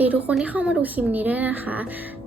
ดีทุกคนที่เข้ามาดูคลิปนี้ด้วยนะคะ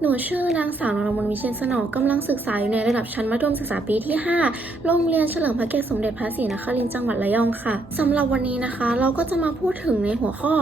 หนูชื่อนางสาวนรมนวิเชียนสนอกำลังศึกษาอยู่ในระดับชั้นมัธยมศึกษาปีที่ 5 โรงเรียนเฉลิมพระเกียรติสมเด็จพระศรีนครินทร์จังหวัดระยองค่ะสำหรับวันนี้นะคะ เราก็จะมาพูดถึงในหัวข้อ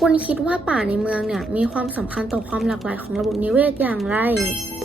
คุณคิดว่าป่าในเมืองเนี่ยมีความสำคัญต่อความหลากหลายของระบบนิเวศอย่างไร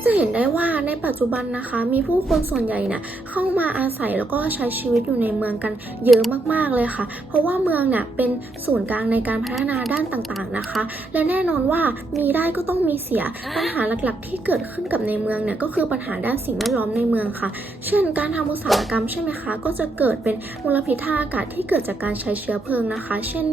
จะเห็นได้ว่าในปัจจุบันนะคะ มีผู้คนส่วนใหญ่เนี่ยเข้ามาอาศัยแล้วก็ใช้ชีวิตอยู่ในเมืองกันเยอะมากๆเลยค่ะ เพราะว่าเมืองเนี่ยเป็นศูนย์กลางในการพัฒนาด้านต่างๆนะคะ และแน่นอนว่ามีได้ก็ต้องมีเสียปัญหาหลักๆ ที่เกิดขึ้นกับในเมืองเนี่ยก็คือปัญหาด้านสิ่งแวดล้อมในเมืองค่ะ เช่น การทำอุตสาหกรรมใช่ไหมคะ ก็จะเกิดเป็นมลพิษทางอากาศที่เกิดจากการใช้เชื้อเพลิงนะคะ เช่น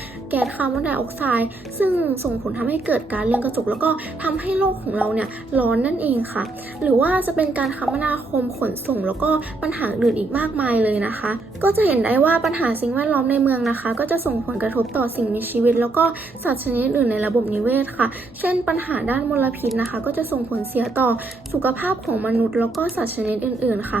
แก๊สคาร์บอนไดออกไซด์ซึ่งส่งผลทำให้เกิดการเรือนกระจกแล้วก็ทำให้โลกของเราเนี่ยร้อนนั่นเองค่ะ หรือว่าจะเป็นการคมนาคมขนส่ง แล้วก็ปัญหาอื่นอีกมากมายเลยนะคะ ก็จะเห็นได้ว่าปัญหาสิ่งแวดล้อมในเมืองนะคะ ก็จะส่งผลกระทบต่อสิ่งมีชีวิต แล้วก็สัตว์ชนิดอื่นในระบบนิเวศค่ะ เช่น ปัญหาด้านมลพิษนะคะ ก็จะส่งผลเสียต่อสุขภาพของมนุษย์ แล้วก็สัตว์ชนิดอื่น ๆ ค่ะ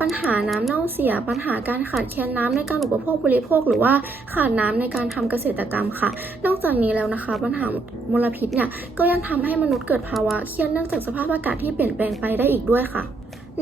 ปัญหาน้ำเน่าเสีย ปัญหาการขาดแคลนน้ำในการอุปโภคบริโภค หรือว่าขาดน้ำในการทำเกษตรกรรมค่ะ นอกจากนี้แล้วนะคะ ปัญหามลพิษเนี่ยก็ยังทำให้มนุษย์เกิดภาวะเครียดเนื่องจากสภาพอากาศที่เปลี่ยนแปลงไปได้อีกด้วยค่ะ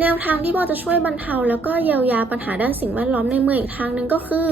แนวทางที่พอจะช่วยบรรเทา แล้วก็เยียวยาปัญหาด้านสิ่งแวดล้อมในเมืองอีกทางหนึ่งก็คือ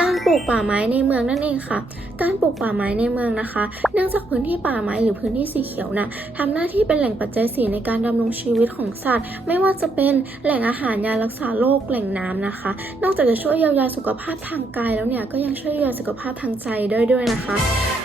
การปลูกป่าไม้ในเมืองนั่นเองค่ะ การปลูกป่าไม้ในเมืองนะคะ เนื่องจากพื้นที่ป่าไม้หรือพื้นที่สีเขียวนะ่ะทำหน้าที่เป็นแหล่งปัจจัยสี่ในการดำรงชีวิตของสัตว์ ไม่ว่าจะเป็นแหล่งอาหารยารักษาโรคแหล่งน้ำนะคะ นอกจากจะช่วยเยียวยาสุขภาพทางกายแล้วเนี่ยก็ยังช่วยเยียวยาสุขภาพทางใจด้วยด้วยนะคะ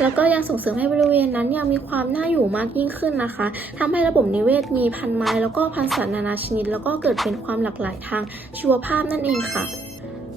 แล้วก็ยังส่งเสริมให้บริเวณนั้นยังมีความน่าอยู่มากยิ่งขึ้นนะคะทำให้ระบบนิเวศมีพันไม้ แล้วก็พันสัตว์นานาชนิด แล้วก็เกิดเป็นความหลากหลายทางชีวภาพนั่นเองค่ะ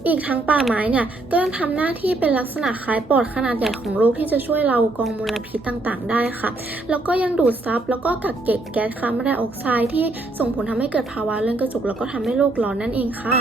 อีกทั้งป่าไม้เนี่ยก็ยังทำหน้าที่เป็นลักษณะคล้ายปอดขนาดใหญ่ของโลกที่จะช่วยเรากองมลพิษต่างๆ ได้ค่ะ แล้วก็ยังดูดซับแล้วก็กักเก็บแก๊สคาร์บอนไดออกไซด์ที่ส่งผลทำให้เกิดภาวะเรือนกระจกแล้วก็ทำให้โลกร้อนนั่นเองค่ะ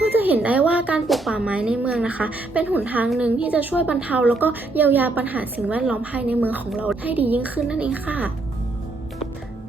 ก็จะเห็นได้ว่าการปลูกป่าไม้ในเมืองนะคะ เป็นหนทางหนึ่งที่จะช่วยบรรเทา แล้วก็เยียวยาปัญหาสิ่งแวดล้อมภายในเมืองของเราให้ดียิ่งขึ้นนั่นเองค่ะ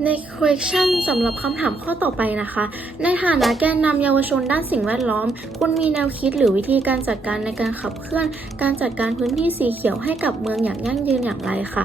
ใน question สำหรับคำถามข้อต่อไปนะคะ ในฐานะแกนนำเยาวชนด้านสิ่งแวดล้อม คุณมีแนวคิดหรือวิธีการจัดการในการขับเคลื่อน การจัดการพื้นที่สีเขียวให้กับเมืองอย่างยั่งยืนอย่างไรค่ะ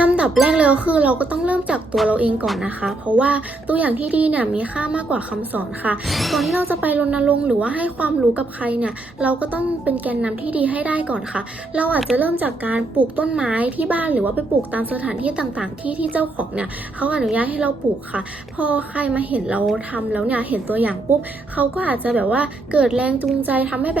ลำดับแรกเลยก็คือเราก็ต้องเริ่มจากตัวเราเองก่อนนะคะ เพราะว่าตัวอย่างที่ดีเนี่ยมีค่ามากกว่าคำสอนค่ะ ก่อนที่เราจะไปรณรงค์หรือว่าให้ความรู้กับใครเนี่ยเราก็ต้องเป็นแกนนำที่ดีให้ได้ก่อนค่ะ เราอาจจะเริ่มจากการปลูกต้นไม้ที่บ้านหรือว่าไปปลูกตามสถานที่ต่างๆ ที่ที่เจ้าของเนี่ยเขาอนุญาตให้เราปลูกค่ะ พอใครมาเห็นเราทำแล้วเนี่ยเห็นตัวอย่างปุ๊บเขาก็อาจจะแบบว่าเกิดแรงจูงใจทำให้แ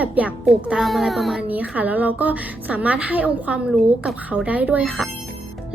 บบอยากปลูกตามอะไรประมาณนี้ค่ะ แล้วเราก็สามารถให้องค์ความรู้กับเขาได้ด้วยค่ะ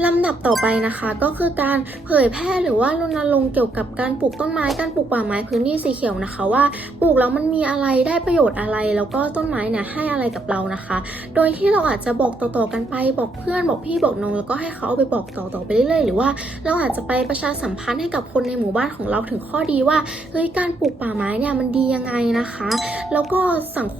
ลำดับต่อไปนะคะก็คือการเผยแพร่หรือว่ารณรงค์เกี่ยวกับการปลูกต้นไม้การปลูกป่าไม้พื้นที่สีเขียวนะคะ ว่าปลูกแล้วมันมีอะไรได้ประโยชน์อะไร แล้วก็ต้นไม้เนี่ยให้อะไรกับเรานะคะ โดยที่เราอาจจะบอกต่อๆกันไปบอกเพื่อนบอกพี่บอกน้องแล้วก็ให้เขาเอาไปบอกต่อๆไปเรื่อยๆหรือว่าเราอาจจะไปประชาสัมพันธ์ให้กับคนในหมู่บ้านของเราถึงข้อดีว่าเฮ้ยการปลูกป่าไม้เนี่ยมันดียังไงนะคะ แล้วก็สังค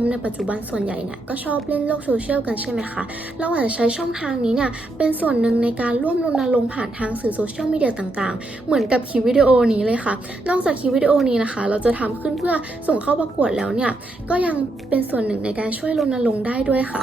มในปัจจุบันส่วนใหญ่เนี่ยก็ชอบเล่นโลกโซเชียลกันใช่ไหมคะเราอาจจะใช้ช่องทางนี้เนี่ยเป็นส่วนหนึ่งในการร่วมรณรงค์ผ่านทางสื่อโซเชียลมีเดียต่างๆ เหมือนกับคลิปวิดีโอนี้เลยค่ะ นอกจากคลิปวิดีโอนี้นะคะ เราจะทำขึ้นเพื่อส่งเข้าประกวดแล้วเนี่ย ก็ยังเป็นส่วนหนึ่งในการช่วยรณรงค์ได้ด้วยค่ะ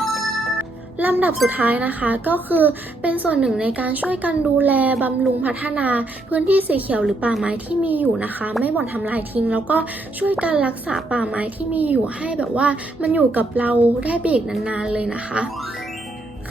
ลำดับสุดท้ายนะคะก็คือเป็นส่วนหนึ่งในการช่วยกันดูแลบำรุงพัฒนา พื้นที่สีเขียวหรือป่าไม้ที่มีอยู่นะคะ ไม่บ่อนทำลายทิ้ง แล้วก็ช่วยกันรักษาป่าไม้ที่มีอยู่ให้แบบว่ามันอยู่กับเราได้ไปอีกนานๆเลยนะคะ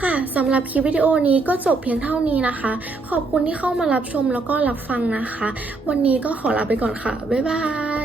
ค่ะสำหรับคลิปวิดีโอนี้ก็จบเพียงเท่านี้นะคะ ขอบคุณที่เข้ามารับชมแล้วก็รับฟังนะคะ วันนี้ก็ขอลาไปก่อนค่ะ บ๊ายบาย